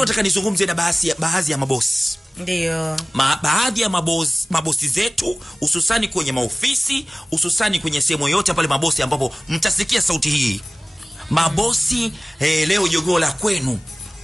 leo nataka nizungumze na baadhi ya, baadhi ya mabosi. Ndio. Ma, baadhi ya mabosi, mabosi zetu hususani kwenye maofisi hususani kwenye sehemu yoyote pale mabosi ambapo mtasikia sauti hii. Mabosi eh, leo jogoo la kwenu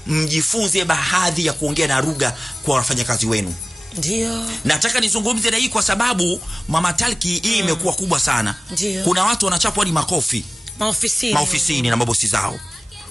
mjifunze baadhi ya kuongea na lugha kwa wafanyakazi wenu. Ndio. Nataka nizungumze na hii kwa sababu mama talki hii imekuwa kubwa sana. Ndiyo. kuna watu wanachapwa hadi makofi. Maofisini. Maofisini na mabosi zao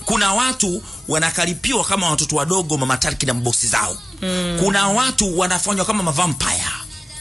kuna watu wanakaripiwa kama watoto wadogo mama tarki na mbosi zao mm. kuna watu wanafanywa kama mavampire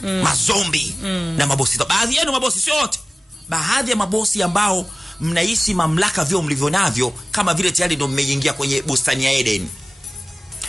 mm. mazombi mm. na mabosi zao baadhi yenu mabosi sio wote baadhi ya mabosi ambao mnahisi mamlaka vyo mlivyo navyo kama vile tayari ndo mmeingia kwenye bustani ya eden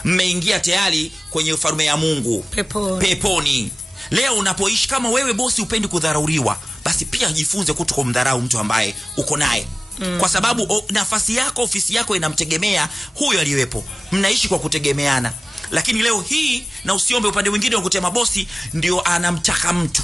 mmeingia tayari kwenye ufalme ya mungu Peponi. peponi leo unapoishi kama wewe bosi upendi kudharauliwa, basi pia jifunze kuto kumdharau mtu ambaye uko naye mm. kwa sababu o, nafasi yako ofisi yako inamtegemea huyo aliyewepo mnaishi kwa kutegemeana. Lakini leo hii na usiombe upande mwingine wakutia mabosi bosi ndio anamtaka mtu.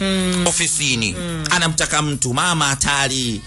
Mm. ofisini. Mm. anamtaka mtu. Mama hatari.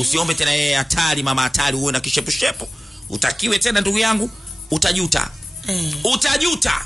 Usiombe tena yeye hatari mama hatari uwe na kishepushepu. Utakiwe tena ndugu yangu utajuta. Mm. utajuta.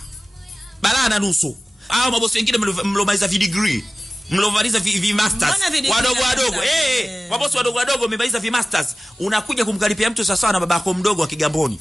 Balaa na nusu. Au mabosi wengine mlo- mlomaliza vidigrii mlomaliza vi, vi masters. Mbona vidigrii wadogo wadogo. eh eh. Eh. mabosi wadogo wadogo mmemaliza vi masters. Unakuja kumkaripia mtu sawa na babako mdogo wa kigamboni.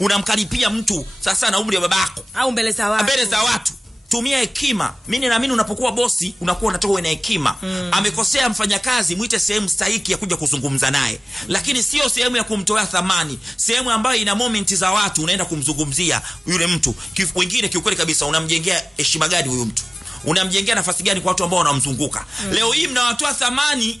Unamkaripia mtu sawa na umri wa babako. Au mbele za watu. Mbele za watu. Tumia hekima. Mimi naamini unapokuwa bosi unakuwa unatoka uwe na hekima. Mm. amekosea mfanyakazi mwite sehemu stahiki ya kuja kuzungumza naye. Lakini sio sehemu ya kumtoa thamani. Sehemu ambayo ina momenti za watu unaenda kumzungumzia yule mtu. Wengine kiukweli kabisa unamjengea heshima gani huyu mtu unamjengea nafasi gani kwa watu ambao wanamzunguka? Mm. leo hii mnawatoa thamani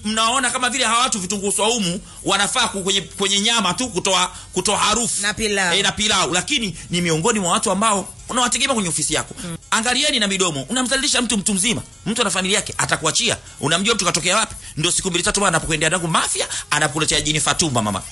mnaona kama vile hawa watu vitunguu swaumu wanafaa kwenye, kwenye nyama tu kutoa kutoa harufu. Na pilau. e, na pilau. Lakini ni miongoni mwa watu ambao unawategemea kwenye ofisi yako. Mm. angalieni na midomo. Unamdhalilisha mtu mtu mzima. Mtu ana familia yake atakuachia. Unamjua mtu katokea wapi? Ndio siku mbili tatu bwana, anapokuendea dangu mafia anapokuletea jini Fatuma mama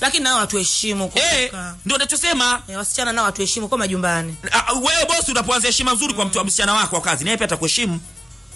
lakini nao watuheshimu eh ndio nachosema Eh, wasichana nao watuheshimu kwa majumbani. Ah, wewe bosi unapoanza heshima nzuri kwa mtu wa msichana wako wa kazi naye pia atakuheshimu.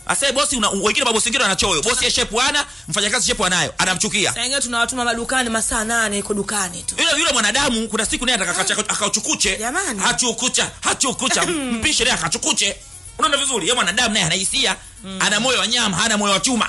Asa bosi una, wengine mabosi wengine wanachoyo bosi shepu ana mfanyakazi shepu anayo anamchukia. Sasa ingine tunawatuma madukani masaa nane iko dukani tu. Yule yule mwanadamu kuna siku naye atakacha akachukuche. Jamani. hachukucha hachukucha. Mpishe naye akachukuche. Unaona vizuri yeye mwanadamu naye anahisia ana moyo wa nyama hana moyo wa chuma.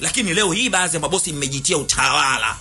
Lakini leo hii baadhi ya mabosi mmejitia utawala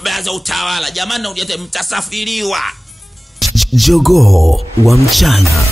baadhi za utawala jamani na mtasafiriwa Jogoo wa mchana.